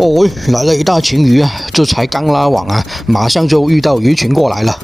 哦，来了一大群鱼啊！这才刚拉网啊，马上就遇到鱼群过来了。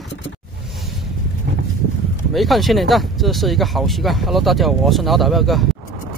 没看新脸蛋，这是一个好习惯。Hello，大家好，我是老岛彪哥。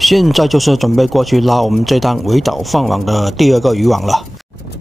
现在就是准备过去拉我们这单围岛放网的第二个渔网了。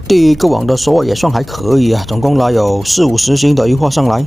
第一个网的收获也算还可以啊，总共拉有四五十斤的鱼货上来。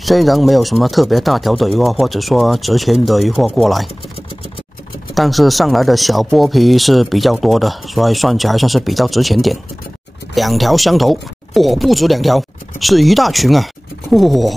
虽然没有什么特别大条的鱼货，或者说值钱的鱼货过来。但是上来的小剥皮是比较多的，所以算起来算是比较值钱点。两条香头，哦，不止两条，是一大群啊！哇，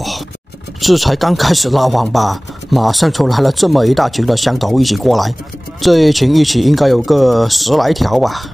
这才刚开始拉网吧，马上就来了这么一大群的香头一起过来。这一群一起应该有个十来条吧。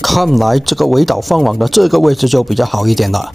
看来这个围岛放网的这个位置就比较好一点了。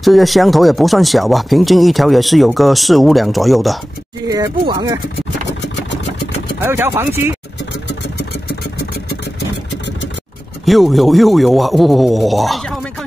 这些香头也不算小吧，平均一条也是有个四五两左右的。也不网啊。还有条黄鸡，又有又有啊！哇！看一下后面看，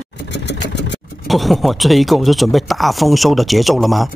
哇！这一共是准备大丰收的节奏了吗？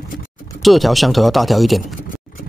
这条香头要大条一点，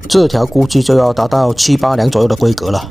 这条估计就要达到七八两左右的规格了。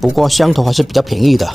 不过香头还是比较便宜的，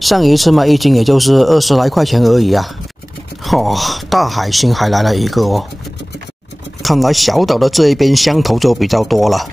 上一次卖一斤也就是二十来块钱而已啊！哦！大海星还来了一个哦，看来小岛的这一边香头就比较多了。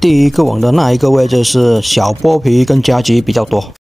第一个网的那一个位置是小剥皮跟夹击比较多，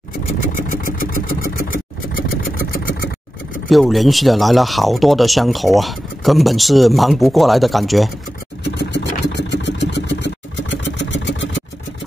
又连续的来了好多的香头啊，根本是忙不过来的感觉。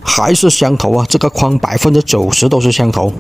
还是香头啊，这个筐百分之九十都是香头，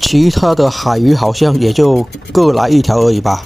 其他的海鱼好像也就各来一条而已吧。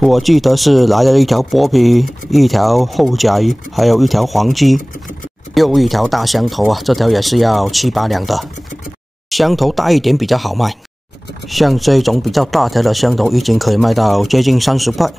我记得是来了一条剥皮，一条后甲鱼，还有一条黄鸡。又一条大香头啊，这条也是要七八两的。香头大一点比较好卖，像这种比较大条的香头，一斤可以卖到接近三十块，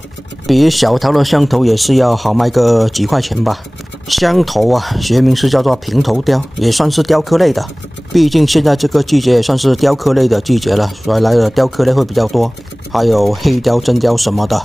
比小条的香头也是要好卖个几块钱吧。香头啊，学名是叫做平头雕，也算是雕刻类的。毕竟现在这个季节也算是雕刻类的季节了，所以来的雕刻类会比较多，还有黑雕、真雕什么的。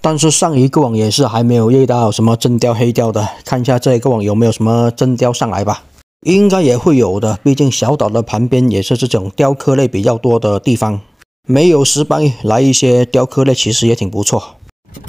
但是上一个网也是还没有遇到什么真雕、黑雕的，看一下这一个网有没有什么真雕上来吧，应该也会有的。毕竟小岛的旁边也是这种雕刻类比较多的地方，没有石斑来一些雕刻类其实也挺不错。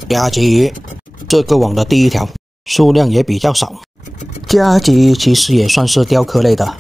夹鲫鱼，这个网的第一条，数量也比较少。夹鲫鱼其实也算是雕刻类的，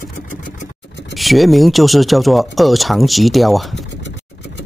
学名就是叫做二长棘雕啊。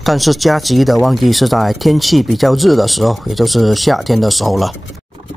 但是加急的旺季是在天气比较热的时候，也就是夏天的时候了。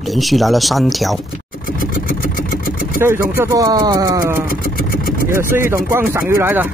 连续来了三条，这种叫做也是一种观赏鱼来的。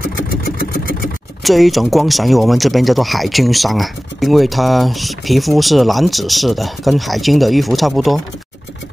这一种观赏鱼我们这边叫做海军山啊，因为它皮肤是蓝紫色的，跟海军的衣服差不多。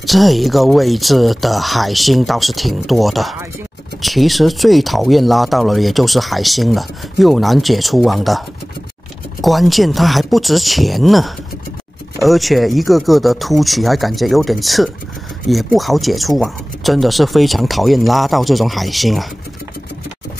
这一个位置的海星倒是挺多的。其实最讨厌拉到了也就是海星了，又难解出网的。关键它还不值钱呢，而且一个个的凸起还感觉有点刺，也不好解出网，真的是非常讨厌拉到这种海星啊！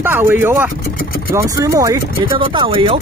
大尾游啊，软丝墨鱼也叫做大尾游，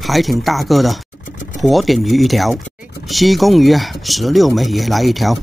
还挺大个的，火点鱼一条，西宫鱼啊，十六枚也来一条。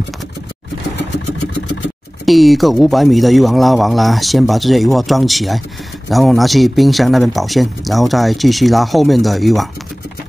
第一个五百米的渔网拉完了，先把这些鱼货装起来。然后拿去冰箱那边保鲜，然后再继续拉后面的渔网。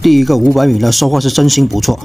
第一个五百米的收获是真心不错，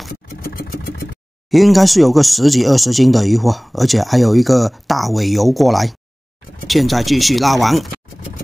应该是有个十几二十斤的鱼货，而且还有一个大尾游过来。现在继续拉网，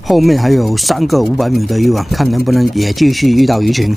后面还有三个五百米的渔网，看能不能也继续遇到鱼群。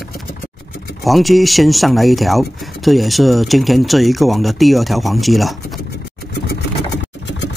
黄鸡先上来一条，这也是今天这一个网的第二条黄鸡了。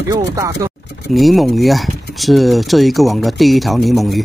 又大个泥猛鱼啊！是这一个网的第一条泥猛鱼，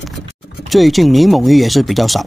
最近泥猛鱼也是比较少。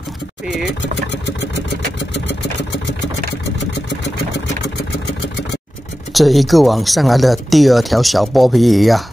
这一个网上来的第二条小剥皮鱼呀，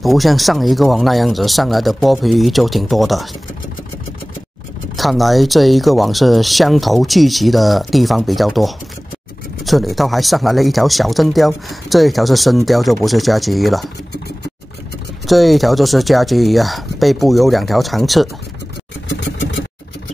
不像上一个网那样子上来的剥皮鱼就挺多的。看来这一个网是香头聚集的地方比较多。这里头还上来了一条小真鲷，这一条是深鲷，就不是夹鲫鱼了。这一条就是夹鲫鱼啊，背部有两条长刺。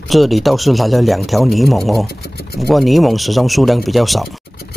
这里倒是来了两条泥猛哦，不过泥猛始终数量比较少。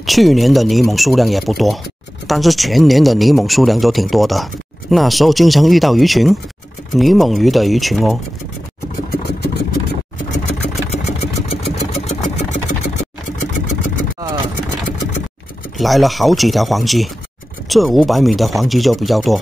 去年的泥猛数量也不多，但是前年的泥猛数量就挺多的。那时候经常遇到鱼群。泥猛鱼的鱼群哦。啊，来了好几条黄鲫，这五百米的黄鲫就比较多。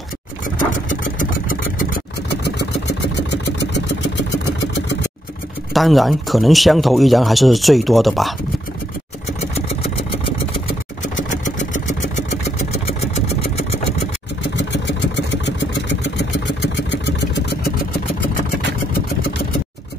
当然，可能香头依然还是最多的吧。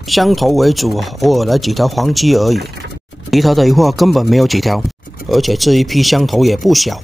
香头为主，偶尔来几条黄鸡而已。其他的鱼货根本没有几条，而且这一批香头也不小，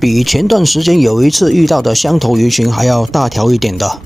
比前段时间有一次遇到的香头鱼群还要大条一点的。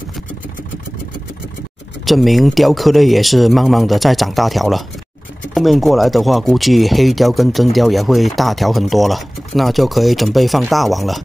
证明雕刻类也是慢慢的在长大条了。后面过来的话，估计黑雕跟真雕也会大条很多了，那就可以准备放大网了。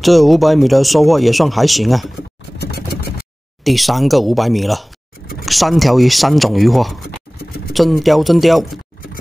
这五百米的收获也算还行啊。第三个五百米了，三条鱼，三种鱼货，真雕真雕，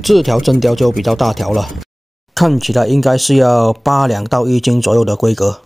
这条真雕就比较大条了。看起来应该是要八两到一斤左右的规格，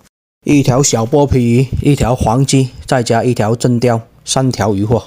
一条小剥皮鱼，一条黄鲫，再加一条真鲷，三条鱼货。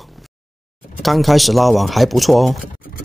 刚开始拉网还不错哦，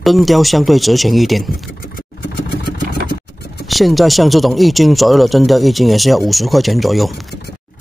真鲷相对值钱一点。现在像这种一斤左右的真鲷，一斤也是要五十块钱左右，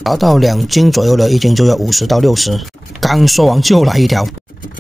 达到两斤左右的一斤就要五十到六十。刚说完就来一条，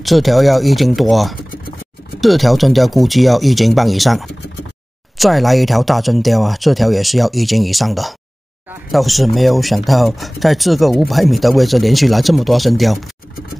这条要一斤多啊，这条真鲷估计要一斤半以上。再来一条大真鲷啊！这条也是要一斤以上的。倒是没有想到，在这个五百米的位置连续来这么多真鲷，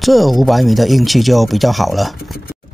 这五百米的运气就比较好了。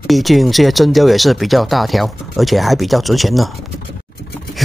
毕竟这些真鲷也是比较大条，而且还比较值钱呢。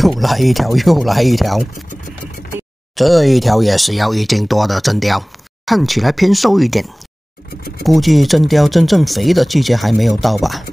又来一条，又来一条。这一条也是要一斤多的真鲷，看起来偏瘦一点。估计真鲷真正肥的季节还没有到吧？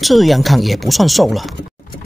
这样看也不算瘦了。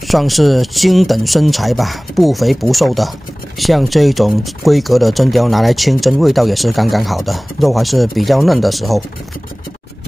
算是中等身材吧，不肥不瘦的。像这种规格的真鲷拿来清蒸，味道也是刚刚好的，肉还是比较嫩的时候。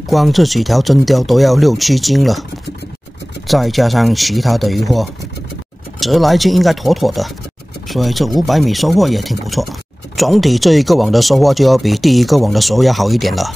光这几条真鲷都要六七斤了，再加上其他的鱼货，十来斤应该妥妥的。所以这五百米收获也挺不错。总体这一个网的收获就要比第一个网的时候要好一点了，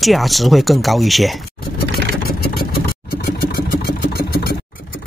价值会更高一些。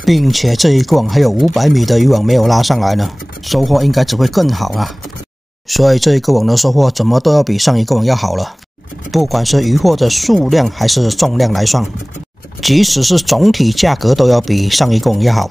并且这一个网还有五百米的渔网没有拉上来呢，收获应该只会更好啊！所以这一个网的收获怎么都要比上一个网要好了，不管是渔获的数量还是重量来算，即使是总体价格都要比上一个网要好。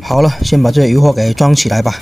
好了，先把这些渔获给装起来吧。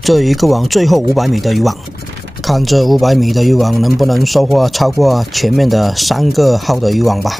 这一个网最后五百米的渔网。看这五百米的渔网能不能收获超过前面的三个号的渔网吧。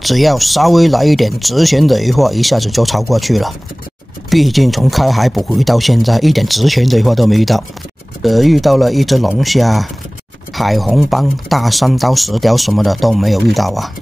只要稍微来一点值钱的渔获，一下子就超过去了。毕竟从开海捕鱼到现在，一点值钱的鱼货都没遇到。呃，遇到了一只龙虾、海红斑、大三刀、石雕什么的都没有遇到啊。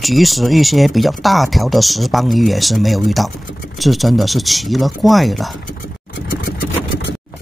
即使一些比较大条的石斑鱼也是没有遇到。这真的是奇了怪了。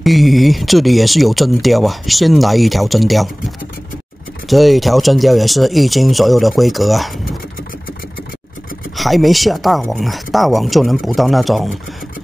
咦，这里也是有真鲷啊！先来一条真鲷，这一条真鲷也是一斤左右的规格啊，还没下大网啊，大网就能捕到那种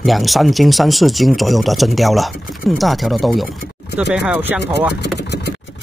两三斤、三四斤左右的真鲷了，更大条的都有。这边还有香头啊！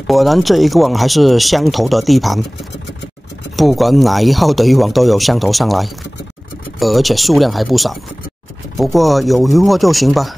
果然这一个网还是香头的地盘，不管哪一号的渔网都有香头上来，而且数量还不少。不过有鱼货就行吧。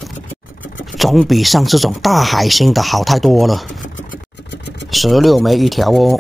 总比上这种大海星的好太多了。十六枚一条哦，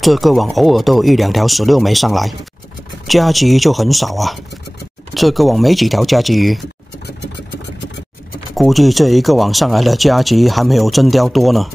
这个网偶尔都有一两条十六枚上来，加急鱼就很少啊。这个网没几条加急鱼，估计这一个网上来的加急鱼还没有真鲷多呢。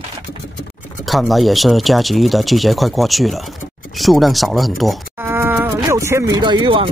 看来也是加急鱼的季节快过去了，数量少了很多。啊，六千米的渔网，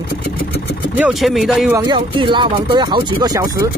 六千米的渔网要一拉网都要好几个小时。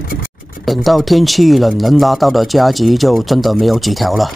等到天气冷，能拉到的加急就真的没有几条了。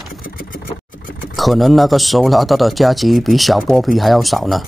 可能那个时候拉到的加急比小剥皮还要少呢。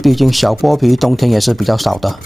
毕竟小剥皮冬天也是比较少的。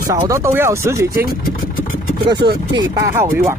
少的都要十几斤。这个是第八号渔网。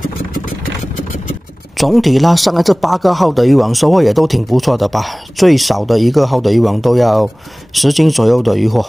总体拉上来这八个号的渔网收获也都挺不错的吧？最少的一个号的渔网都要十斤左右的渔获。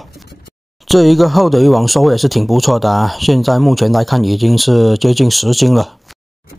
这一个厚的渔网收也是挺不错的啊！现在目前来看已经是接近十斤了。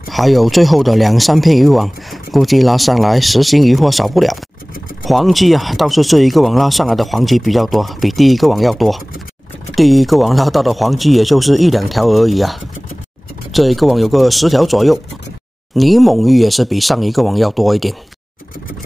还有最后的两三片渔网，估计拉上来十斤渔获少不了。黄鲫啊，倒是这一个网拉上来的黄鲫比较多，比第一个网要多。第一个网拉到的黄鲫也就是一两条而已啊，这一个网有个十条左右。泥猛鱼也是比上一个网要多一点，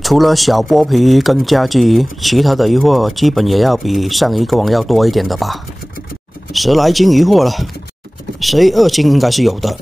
除了小剥皮跟家鲫鱼，其他的鱼货基本也要比上一个网要多一点的吧。十来斤鱼货了，十一二斤应该是有的，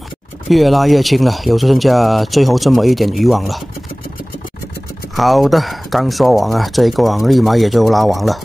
越拉越轻了，有剩下最后这么一点渔网了。好的，刚说完啊，这一个网立马也就拉完了，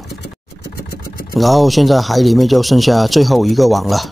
然后现在海里面就剩下最后一个网了。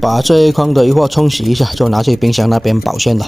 把这一筐的鱼货冲洗一下，就拿去冰箱那边保鲜了。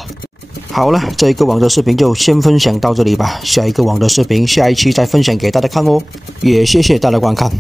好了，这一个网的视频就先分享到这里吧。下一个网的视频，下一期再分享给大家看哦。也谢谢大家观看，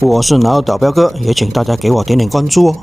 我是南澳岛彪哥，也请大家给我点点关注哦。